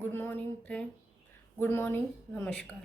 Good morning friend. Good morning नमस्कार.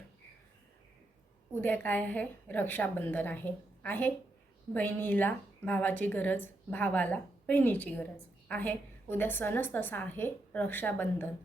उद्या काय आहे? रक्षाबंधन आहे. आहे बहिणीला भावाची गरज भावाला बहिणीची गरज. आहे. उद्या सणच तसा आहे रक्षाबंधन.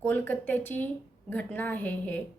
कोलकात्याची घटना आहे हे.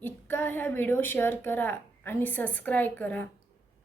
इतका ह्या व्हिडिओ शेअर करा आणि सबस्क्राईब करा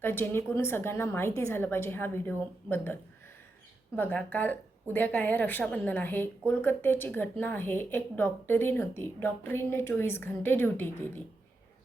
का जेणेकरून सगळ्यांना माहिती झालं पाहिजे ह्या व्हिडिओबद्दल. बघा काल उद्या काय आहे? रक्षाबंधन आहे. कोलकात्याची घटना आहे. एक डॉक्टरीन होती. डॉक्टरीनने चोवीस घंटे ड्युटी केली.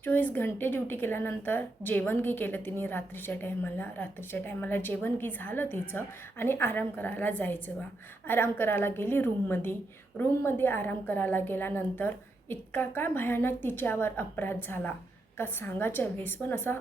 चोवीस घंटे ड्युटी केल्यानंतर जेवणगी केलं तिने रात्रीच्या टायमाला रात्रीच्या टायमाला जेवणगी झालं तिचं आणि आराम करायला जायचं वा आराम करायला गेली रूममध्ये रूममध्ये आराम करायला गेल्यानंतर इतका काय भयानक तिच्यावर अपराध झाला. का सांगाच्या वेळेस पण असा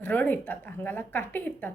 रड येतात. अंगाला काटे येतात.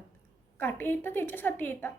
काटे येतात याच्यासाठी येतात.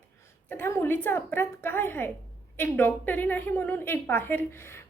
तर त्या मुलीचा अपराध काय आहे? एक डॉक्टरी नाही म्हणून एक बाहेर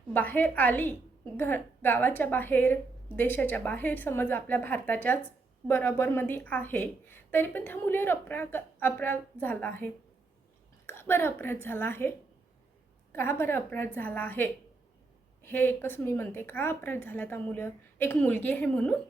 बाहेर आली घ गावाच्या बाहेर देशाच्या बाहेर समज आपल्या भारताच्याच बरोबरमध्ये आहे तरी पण त्या मुलीवर अपराध अपराध झाला आहे? का बरं अपराध झाला आहे? का बरं अपराध झाला आहे? हे एकच मी म्हणते का अपराध झाला त्या मुलीवर? एक मुलगी आहे म्हणून?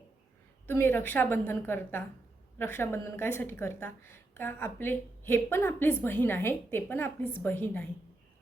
तुम्ही रक्षाबंधन करता. रक्षाबंधन कायसाठी करता? का आपले हे पण आपलीच बहीण आहे ते पण आपलीच बहीण आहे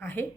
आहे?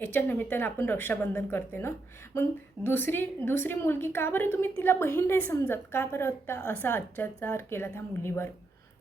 याच्या निमित्तानं आपण रक्षाबंधन करते ना? मग दुसरी दुसरी मुलगी का बरं तुम्ही तिला बहीण नाही समजत? का बरं आत्ता असा अत्याचार केला त्या मुलीवर?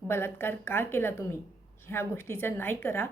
बलात्कार का केला तुम्ही? ह्या गोष्टीचा नाही करा.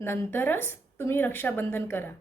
नंतरच तुम्ही रक्षाबंधन करा.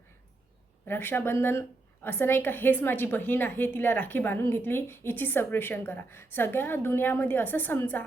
रक्षाबंधन असं नाही का हेच माझी बहीण आहे तिला राखी बांधून घेतली हिची सेपरेशन करा. सगळ्या दुनियामध्ये असं समजा.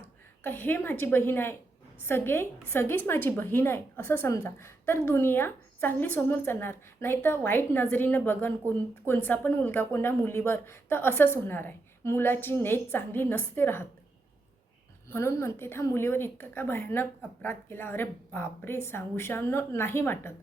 का हे माझी बहीण आहे? सगळे सगळीच माझी बहीण आहे असं समजा. तर दुनिया चांगली समोर चालणार नाही तर वाईट नजरेनं बघन कोण कोणचा पण मुलगा कोणा मुलीवर तर असंच होणार आहे. मुलाची नेत चांगली नसते राहत. म्हणून म्हणते त्या मुलीवर इतका का भयानक अपराध केला? अरे बापरे! सांगूशानं नाही वाटत.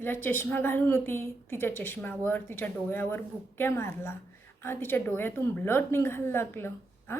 तिला चष्मा घालून होती. तिच्या चष्म्यावर तिच्या डोळ्यावर भुक्क्या मारला. आ तिच्या डोळ्यातून ब्लड निघायला लागलं. आ?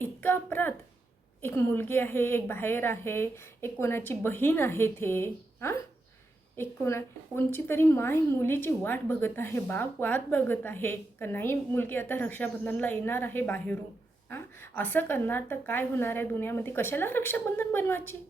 इतका अपराध. एक मुलगी आहे एक बाहेर आहे एक कोणाची बहीण आहे ते हां? एक कोणा कोणची तरी माय मुलीची वाट बघत आहे बाप वाट बघत आहे. का नाही मुलगी आता रक्षाबंधनला येणार आहे बाहेरून हां? असं करणार तर काय होणार आहे दुनियामध्ये? कशाला रक्षाबंधन बनवायची?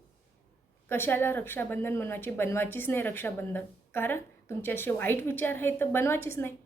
कशाला रक्षाबंधन बनवायची? बनवायचीच नाही रक्षाबंधन. कारण तुमचे असे वाईट विचार आहेत तर बनवायचीच नाही.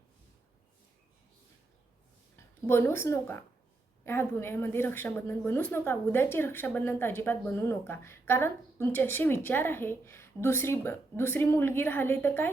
बनवूच नका. ह्या दुनियामध्ये रक्षाबंधन बनूच नका. उद्याची रक्षाबंधन तर अजिबात बनवू नका. कारण तुमचे असे विचार आहे. दुसरी ब दुसरी मुलगी राहिली तर काय?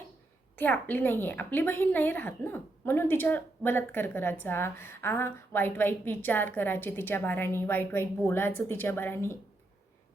ते आपली नाही आहे आपली बहीण नाही राहत ना. म्हणून तिच्या बलात्कार करायचा. आ वाईट वाईट विचार करायचे तिच्या बारानी. वाईट वाईट बोलायचं तिच्या बारानी.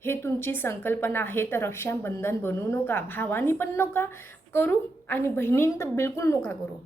हे तुमची संकल्पना आहे तर रक्षाबंधन बनवू नका. भावानी पण नका करू आणि बहिणीनं तर बिलकुल नका करू.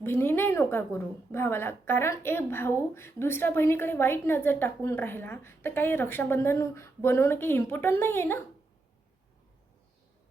बहिणीने नका करू भावाला. कारण एक भाऊ दुसऱ्या बहिणीकडे वाईट नजर टाकून राहिला तर काही रक्षाबंधन बनवणं काही इम्पॉर्टंट नाही आहे ना?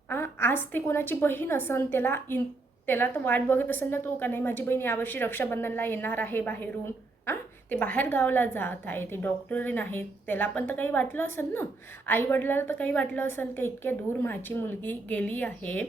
आ आज ते कोणाची बहीण असन त्याला इन त्याला तर वाट बघत असेल ना तो का नाही? माझी बहीण यावर्षी रक्षाबंधनला येणार आहे बाहेरून. आ ते बाहेर गावाला जात आहे ते डॉक्टरीन आहेत त्याला पण तर काही वाटलं असेल ना? आई वडिलाला तर काही वाटलं असेल का इतक्या दूर माझी मुलगी गेली आहे?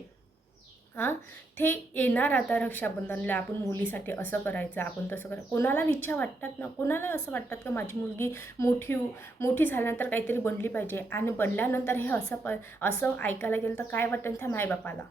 हां ते येणार आता रक्षाबंधनला आपण मुलीसाठी असं करायचं आपण तसं करा कोणाला इच्छा वाटतात ना कोणाला असं वाटतात का माझी मुलगी मोठी मोठी झाल्यानंतर काहीतरी बनली पाहिजे आणि बनल्यानंतर हे असं प असं ऐकायला गेलं तर काय वाटेल त्या मायबापाला?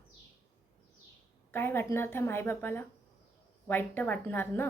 काय वाटणार त्या मायबापाला? वाईट तर वाटणार ना?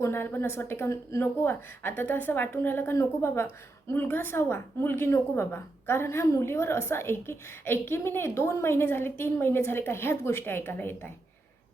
कोणाला पण असं वाटतं का नको आता तर असं वाटून राहिलं का नको बाबा. मुलगा सावा मुलगी नको बाबा. कारण ह्या मुलीवर असं एकी एकी मी नाही दोन महिने झाले तीन महिने झाले का ह्याच गोष्टी ऐकायला येत आहे.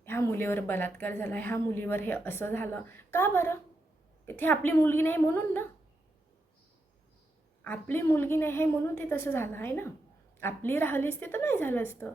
ह्या मुलीवर बलात्कार झाला ह्या मुलीवर हे असं झालं. का बरं? ते आपली मुलगी नाही म्हणून ना. आपली मुलगी नाही आहे म्हणून ते तसं झालं आहे ना. आपली राहिली असते तर नाही झालं असतं.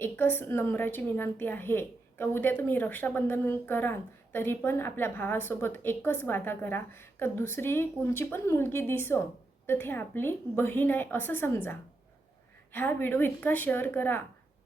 एकच नम्राची विनंती आहे. का उद्या तुम्ही रक्षाबंधन कराल तरी पण आपल्या भावासोबत एकच वादा करा. का दुसरी कोणची पण मुलगी दिसो तर ती आपली बहीण आहे असं समजा. ह्या व्हिडिओ इतका शेअर करा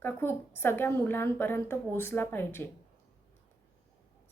का खूप सगळ्या मुलांपर्यंत पोचला पाहिजे.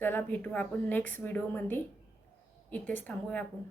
चला भेटू आपण नेक्स्ट व्हिडिओमध्ये इथेच थांबूया आपण.